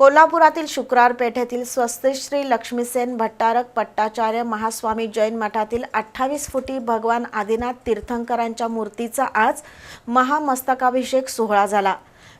कोल्हापुरातील शुक्रार पेठेतील स्वस्तिश्री लक्ष्मीसेन भट्टारक पट्टाचार्य महास्वामी जैन मठातील अठ्ठावीस फुटी भगवान आदिनाथ तीर्थंकरांच्या मूर्तीचा आज महामस्तकाभिषेक सोहळा झाला.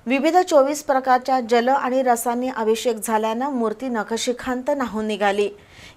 विविध चोवीस प्रकारच्या जल आणि रसांनी अभिषेक झाल्यानं मूर्ती नखशिखांत नाहून निघाली.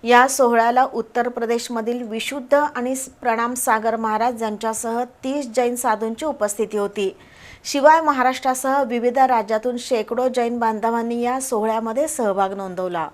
या सोहळ्याला उत्तर प्रदेशमधील विशुद्ध आणि प्रणाम सागर महाराज यांच्यासह तीस जैन साधूंची उपस्थिती होती. शिवाय महाराष्ट्रासह विविध राज्यातून शेकडो जैन बांधवांनी या सोहळ्यामध्ये सहभाग नोंदवला.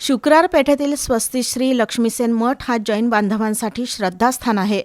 शुक्रार पेठेतील स्वस्तिश्री लक्ष्मीसेन मठ हा जैन बांधवांसाठी श्रद्धास्थान आहे.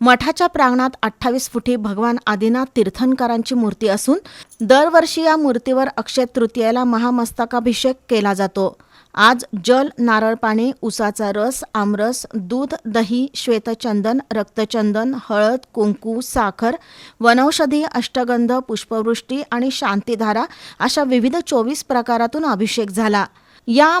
मठाच्या प्रांगणात अठ्ठावीस फुटी भगवान आदिनाथ तीर्थंकरांची मूर्ती असून दरवर्षी या मूर्तीवर अक्षय तृतीयेला महामस्तकाभिषेक केला जातो. आज जल नारळ पाणी उसाचा रस आमरस दूध दही श्वेतचंदन रक्तचंदन हळद कुंकू साखर वनौषधी अष्टगंध पुष्पवृष्टी आणि शांतीधारा अशा विविध चोवीस प्रकारातून अभिषेक झाला. या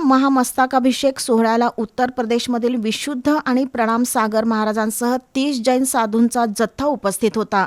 महामस्तकाभिषेक सोहळ्याला उत्तर प्रदेशमधील विशुद्ध आणि प्रणाम सागर महाराजांसह तीस जैन साधूंचा जथ्था उपस्थित होता.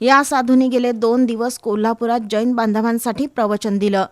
या साधूंनी गेले दोन दिवस कोल्हापुरात जैन बांधवांसाठी प्रवचन दिलं.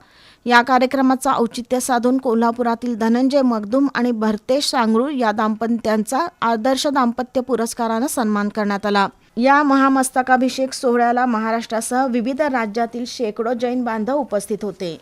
या कार्यक्रमाचा औचित्य साधून कोल्हापुरातील धनंजय मगदूम आणि भरतेश सांगळू या दाम्पत्यांचा आदर्श दाम्पत्य पुरस्कारानं सन्मान करण्यात आला. या महामस्तकाभिषेक सोहळ्याला महाराष्ट्रासह विविध राज्यातील शेकडो जैन बांधव उपस्थित होते.